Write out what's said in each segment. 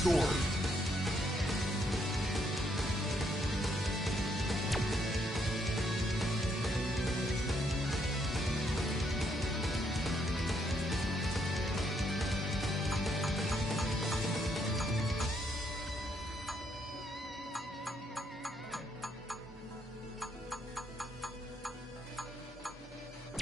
story.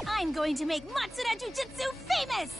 I'm going to make Matsuda Jujutsu famous!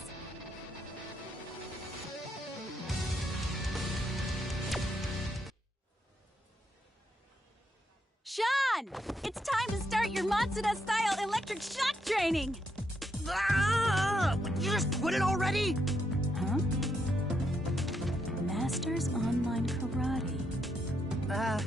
Uh,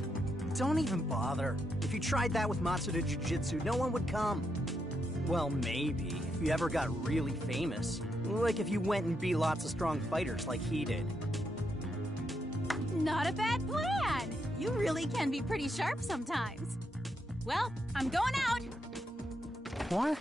don't even bother. If you tried that with Matsuda Jiu-Jitsu, no one would come. Well, maybe, if you ever got really famous. Like if you went and beat lots of strong fighters like he did. Not a bad plan! You really can be pretty sharp sometimes. Well, I'm going out! What?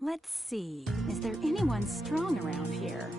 Let's see. Is there anyone strong around here?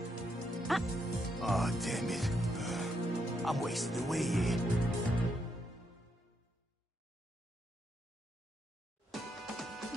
Ah, Ah, damn it. I'm wasting away here.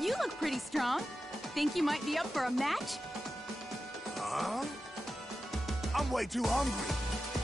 you look pretty strong. Think you might be up for a match? Huh? I'm way too hungry.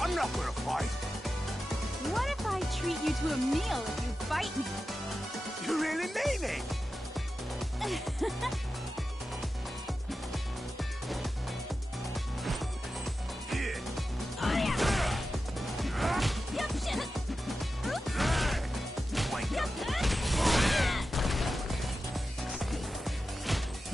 I'm not gonna fight. What if I treat you to a meal if you fight me? You really mean it?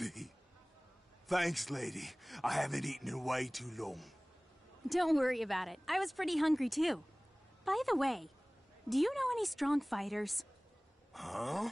tasty. Thanks, lady. I haven't eaten in way too long. Don't worry about it. I was pretty hungry too. By the way, do you know any strong fighters? Huh?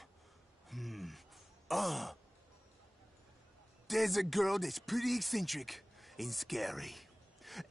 Hmm. Uh. There's a girl that's pretty eccentric and scary.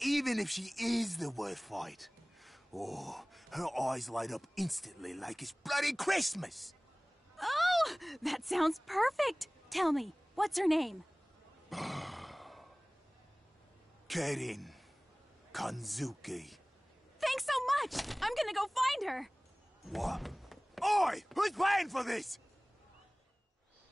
Even if she is the worst fight. Oh, her eyes light up instantly like it's bloody Christmas. Oh, that sounds perfect. Tell me, what's her name? Karin Kanzuki. Thanks so much. I'm gonna go find her. What? Oi! Who's paying for this?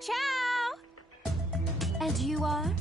Ciao! And you are?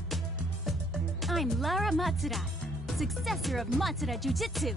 I'm Laura Matsuda, successor of Matsuda Jiu-Jitsu.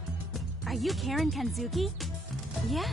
Are you Karin Kanzuki? Yes.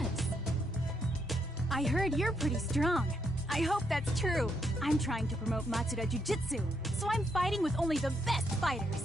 I heard you're pretty strong. I hope that's true. I'm trying to promote Matsuda Jiu-Jitsu, so I'm fighting with only the best fighters.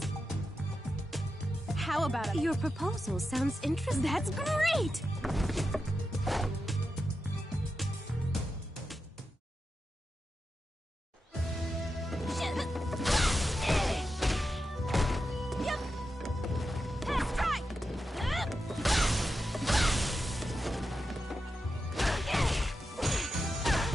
How about a... Your proposal sounds interesting. That's great!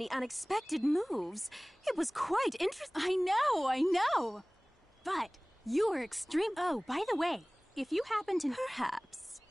Many unexpected moves. It was quite interesting. I know, I know. But you were extreme. Oh, by the way, if you happen to. Perhaps.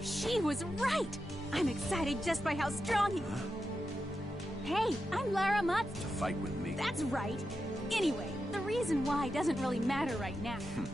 She was right! I'm excited just by how strong he. Hey, I'm Laura Mutz. To fight with me? That's right. Anyway, the reason why doesn't really matter right now. Hmm.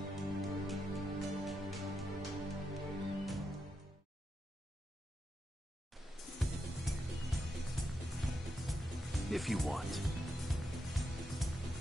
If you want.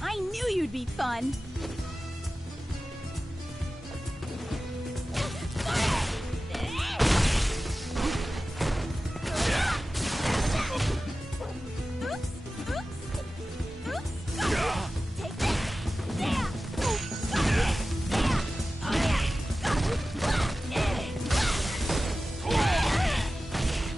I knew you'd be fun.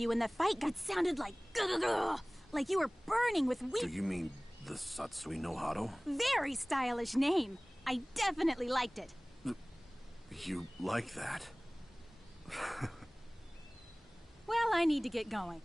You when the fight got sounded like. Like you were burning with Do you mean the Satsui no Hado? Very stylish name. I definitely liked it. You like that? Well, I need to get going.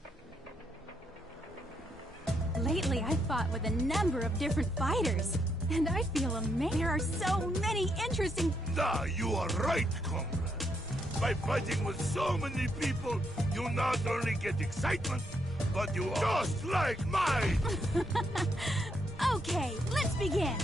Lately, I've fought with a number of different fighters, and I feel amazed. There are so many interesting. Ah, you are right, comrade. By fighting with so many people, you not only get excitement, but you just like mine. Okay, let's begin.